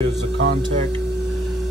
is the Contec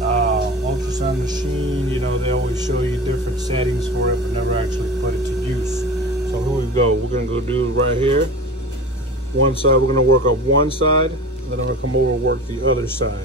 uh, ultrasound machine. You know, they always show you different settings for it, but never actually put it to use. So here we go. We're gonna go do right here. One side, we're gonna work up one side, then I'm gonna come over and work the other side.